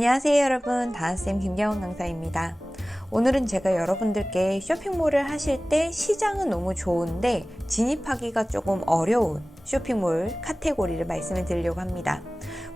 안녕하세요 여러분. 다은쌤 김경원 강사입니다. 오늘은 제가 여러분들께 쇼핑몰을 하실 때 시장은 너무 좋은데 진입하기가 조금 어려운 쇼핑몰 카테고리를 말씀을 드리려고 합니다.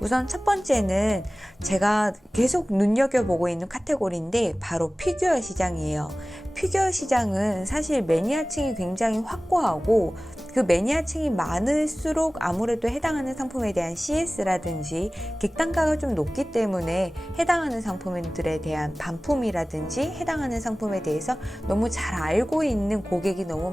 우선 첫 번째는 제가 계속 눈여겨보고 있는 카테고리인데 바로 피규어 시장이에요. 피규어 시장은 사실 매니아층이 굉장히 확고하고 그 매니아층이 많을수록 아무래도 해당하는 상품에 대한 CS라든지 객단가가 좀 높기 때문에 해당하는 상품들에 대한 반품이라든지 해당하는 상품에 대해서 너무 잘 알고 있는 고객이 너무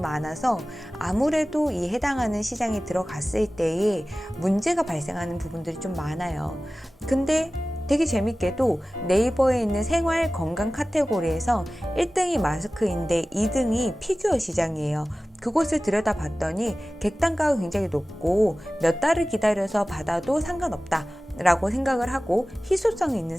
많아서 아무래도 이 해당하는 시장에 들어갔을 때에 문제가 발생하는 부분들이 좀 많아요. 근데 되게 재밌게도 네이버에 있는 생활 건강 카테고리에서 1등이 마스크인데 2등이 피규어 시장이에요. 그곳을 들여다봤더니 객단가가 굉장히 높고 몇 달을 기다려서 받아도 상관없다. 라고 생각을 하고 희소성이 있는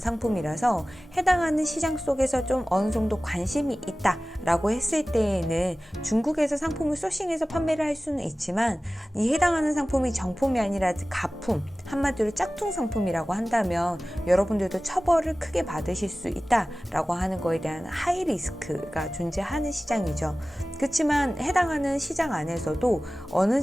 상품이라서 해당하는 시장 속에서 좀 어느 정도 관심이 있다 라고 했을 때에는 중국에서 상품을 소싱해서 판매를 할 수는 있지만 이 해당하는 상품이 정품이 아니라 가품 한마디로 짝퉁 상품이라고 한다면 여러분들도 처벌을 크게 받으실 수 있다 라고 하는 거에 대한 하이 리스크가 존재하는 시장이죠. 그렇지만 해당하는 시장 안에서도 어느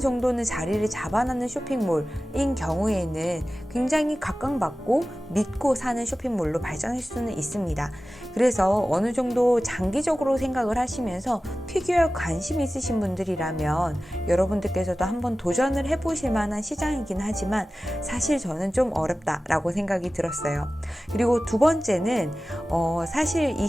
정도는 자리를 잡아나는 쇼핑몰인 경우에는 굉장히 각 광받고 믿고 사는 쇼핑몰로 발전할 수는 있습니다. 그래서 어느 정도 장기적으로 생각을 하시면서 피규어에 관심 있으신 분들이라면 여러분들께서도 한번 도전을 해보실 만한 시장이긴 하지만 사실 저는 좀 어렵다라고 생각이 들었어요. 그리고 두 번째는 어, 사실 이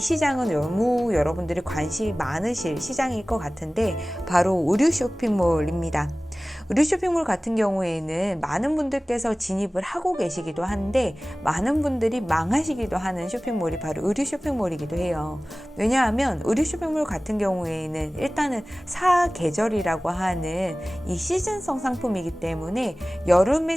시장은 너무 여러분들이 관심이 많으실 시장일 것 같은데 바로 의류 쇼핑몰입니다. 의류 쇼핑몰 같은 경우에는 많은 분들께서 진입을 하고 계시기도 한데 많은 분들이 망하시기도 하는 쇼핑몰이 바로 의류 쇼핑몰이기도 해요. 왜냐하면 의류 쇼핑몰 같은 경우에는 일단은 사계절이라고 하는 이 시즌성 상품이기 때문에 여름에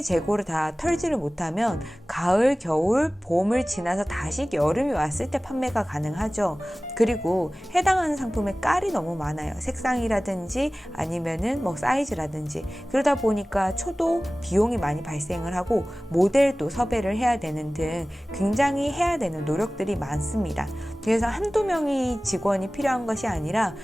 재고를 다 털지를 못하면 가을, 겨울, 봄을 지나서 다시 여름이 왔을 때 판매가 가능하죠. 그리고 해당하는 상품의 깔이 너무 많아요. 색상이라든지 아니면은 뭐 사이즈라든지 그러다 보니까 초도 비용이 많이 발생을 하고 모델도 섭외를 해야 되는 등 굉장히 해야 되는 노력들이 많습니다. 그래서 한두 명이 직원이 필요한 것이 아니라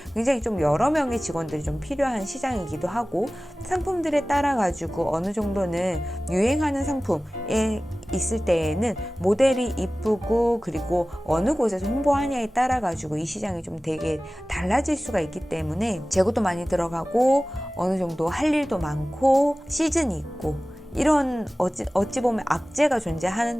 굉장히 좀 여러 명의 직원들이 좀 필요한 시장이기도 하고 상품들에 따라 가지고 어느 정도는 유행하는 상품에 있을 때에는 모델이 이쁘고 그리고 어느 곳에서 홍보하냐에 따라 가지고 이 시장이 좀 되게 달라질 수가 있기 때문에 재고도 많이 들어가고 어느 정도 할 일도 많고 시즌이 있고 이런 어찌, 어찌 보면 악재가 존재하는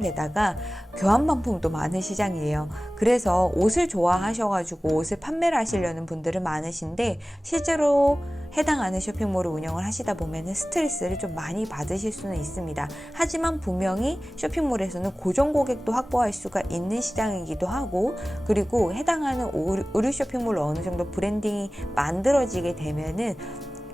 데다가 교환 반품도 많은 시장이에요. 그래서 옷을 좋아하셔가지고 옷을 판매를 하시려는 분들은 많으신데 실제로 해당하는 쇼핑몰을 운영을 하시다 보면 스트레스를 좀 많이 받으실 수는 있습니다. 하지만 분명히 쇼핑몰에서는 고정 고객도 확보할 수가 있는 시장이기도 하고 그리고 해당하는 의류 쇼핑몰로 어느 정도 브랜딩이 만들어지게 되면은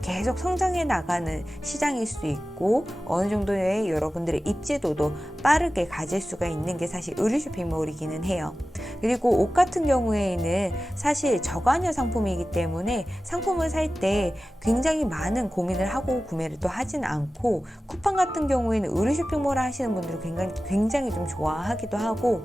계속 성장해 나가는 시장일 수 있고 어느 정도의 여러분들의 입지도도 빠르게 가질 수가 있는 게 사실 의류 쇼핑몰이기는 해요. 그리고 옷 같은 경우에는 사실 저관여 상품이기 때문에 상품을 살 때 굉장히 많은 고민을 하고 구매를 또 하진 않고 쿠팡 같은 경우에는 의류 쇼핑몰을 하시는 분들은 굉장히, 굉장히 좀 좋아하기도 하고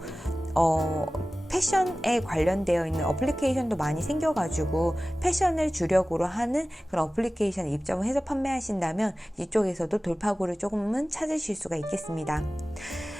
어, 패션에 관련되어 있는 어플리케이션도 많이 생겨가지고 패션을 주력으로 하는 그런 어플리케이션 입점을 해서 판매하신다면 이쪽에서도 돌파구를 조금은 찾으실 수가 있겠습니다.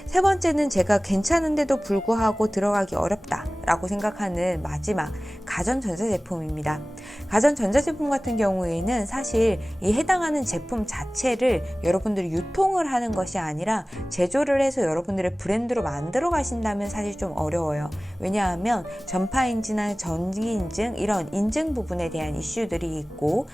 세 번째는 제가 괜찮은데도 불구하고 들어가기 어렵다 라고 생각하는 마지막 가전 전자 제품입니다. 가전 전자 제품 같은 경우에는 사실 이 해당하는 제품 자체를 여러분들이 유통을 하는 것이 아니라 제조를 해서 여러분들의 브랜드로 만들어 가신다면 사실 좀 어려워요. 왜냐하면 전파 인증이나 전기 인증 이런 인증 부분에 대한 이슈들이 있고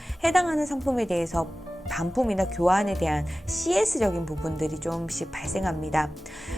해당하는 상품에 대해서 반품이나 교환에 대한 CS적인 부분들이 조금씩 발생합니다.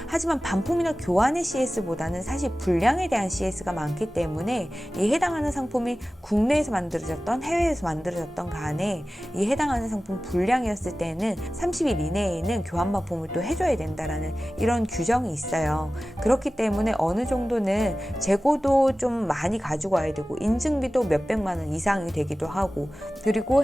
하지만 반품이나 교환의 CS보다는 사실 불량에 대한 CS가 많기 때문에 이 해당하는 상품이 국내에서 만들어졌던 해외에서 만들어졌던 간에 이 해당하는 상품 불량이었을 때는 30일 이내에는 교환 반품을 또 해줘야 된다라는 이런 규정이 있어요. 그렇기 때문에 어느 정도는 재고도 좀 많이 가지고 와야 되고 인증비도 몇백만 원 이상이 되기도 하고 그리고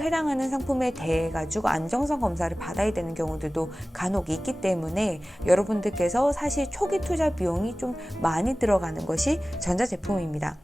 해당하는 상품에 대해 가지고 주고 안정성 검사를 받아야 되는 경우들도 간혹 있기 때문에 여러분들께서 사실 초기 투자 비용이 좀 많이 들어가는 것이 전자제품입니다.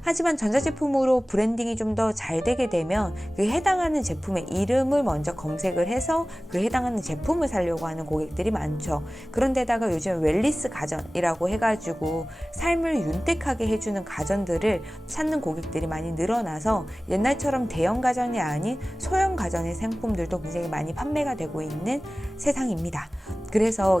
하지만 전자제품으로 브랜딩이 좀 더 잘 되게 되면 그 해당하는 제품의 이름을 먼저 검색을 해서 그 해당하는 제품을 사려고 하는 고객들이 많죠. 그런데다가 요즘 웰리스 가전이라고 해가지고 삶을 윤택하게 해주는 가전들을 찾는 고객들이 많이 늘어나서 옛날처럼 대형 가전이 아닌 소형 가전의 상품들도 굉장히 많이 판매가 되고 있는 세상입니다. 그래서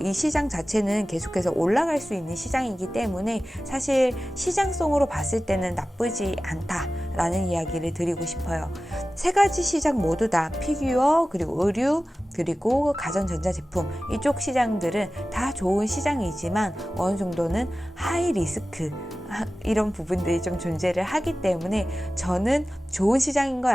이 시장 자체는 계속해서 올라갈 수 있는 시장이기 때문에 사실 시장성으로 봤을 때는 나쁘지 않다라는 이야기를 드리고 싶어요. 세 가지 시장 모두 다 피규어 그리고 의류 그리고 가전전자 제품 이쪽 시장들은 다 좋은 시장이지만 어느 정도는 하이 리스크 이런 부분들이 좀 존재를 하기 때문에 저는 좋은 시장인 걸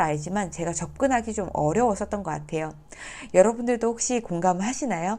알지만 제가 접근하기 좀 어려웠었던 것 같아요. 여러분들도 혹시 공감하시나요?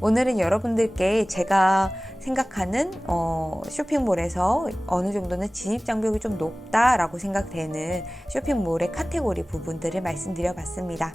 오늘은 여러분들께 제가 생각하는 어, 쇼핑몰에서 어느 정도는 진입 장벽이 좀 높다라고 생각되는 쇼핑몰의 카테고리 부분들을 말씀드려 봤습니다.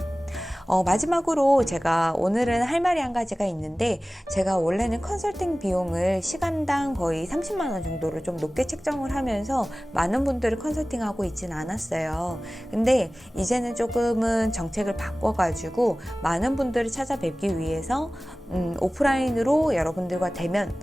어, 마지막으로 제가 오늘은 할 말이 한 가지가 있는데 제가 원래는 컨설팅 비용을 시간당 거의 30만 원 정도로 좀 높게 책정을 하면서 많은 분들을 컨설팅하고 있진 않았어요. 근데 이제는 조금은 정책을 바꿔가지고 많은 분들을 찾아뵙기 위해서 음, 오프라인으로 여러분들과 대면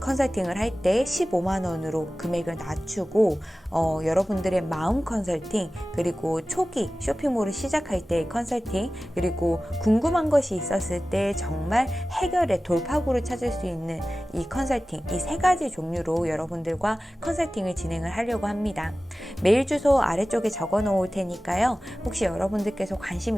컨설팅을 할 때 15만 원으로 금액을 낮추고 어, 여러분들의 마음 컨설팅 그리고 초기 쇼핑몰을 시작할 때의 컨설팅 그리고 궁금한 것이 있었을 때 정말 해결의 돌파구를 찾을 수 있는 이 컨설팅 이 세 가지 종류로 여러분들과 컨설팅을 진행을 하려고 합니다. 메일 주소 아래쪽에 적어 놓을 테니까요. 혹시 여러분들께서 관심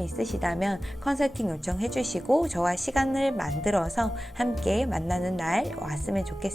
있으시다면 컨설팅 요청해 주시고 저와 시간을 만들어서 함께 만나는 날 왔으면 좋겠습니다.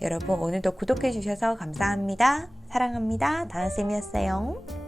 여러분 오늘도 구독해 주셔서 감사합니다. 사랑합니다. 다나쌤이었어요.